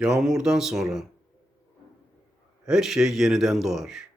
Yağmurdan sonra her şey yeniden doğar.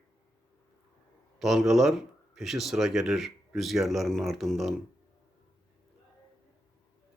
Dalgalar peşi sıra gelir rüzgarların ardından.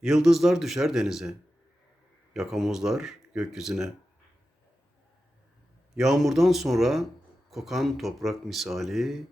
Yıldızlar düşer denize, yakamozlar gökyüzüne. Yağmurdan sonra kokan toprak misali,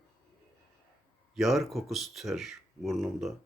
yar kokusu tüter burnumda.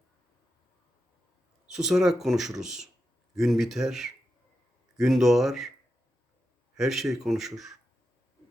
Susarak konuşuruz, gün biter, gün doğar, her şey konuşur.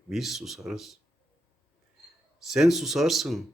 Biz susarız. Sen susarsın,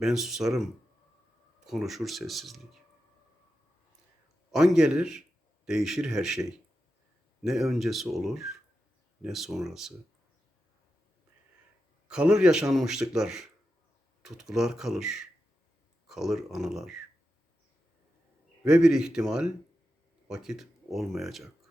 ben susarım. Konuşur sessizlik. An gelir, değişir her şey. Ne öncesi olur, ne sonrası. Kalır yaşanmışlıklar, tutkular kalır, kalır anılar. Ve bir ihtimal vakit olmayacak.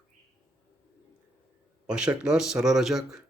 Başaklar sararacak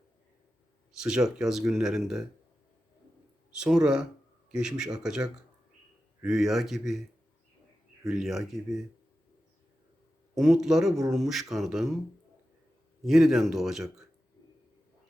sıcak yaz günlerinde. Sonra geçmiş akacak rüya gibi, hülya gibi. Umutları vurulmuş kanadın yeniden doğacak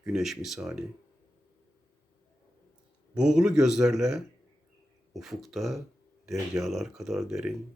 güneş misali. Buğulu gözlerle ufukta deryalar kadar derin.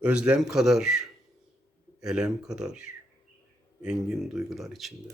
Özlem kadar, elem kadar engin duygular içinde.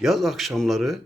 Yaz akşamları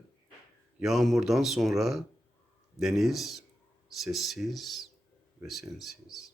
yağmurdan sonra deniz sessiz ve sensiz.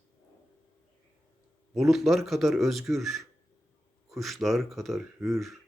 Bulutlar kadar özgür, kuşlar kadar hür.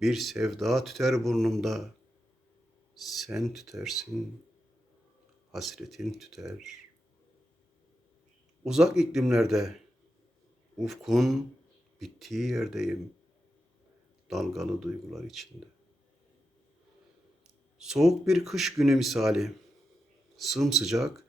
Bir sevda tüter burnumda, sen tütersin, hasretin tüter. Uzak iklimlerde, ufkun bittiği yerdeyim, dalgalı duygular içinde. Soğuk bir kış günü misali, sımsıcak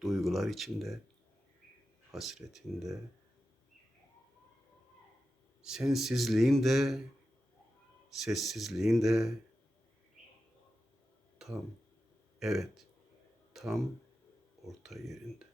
duygular içinde, hasretinde, sensizliğinde, sessizliğinde, tam, evet, tam orta yerinde.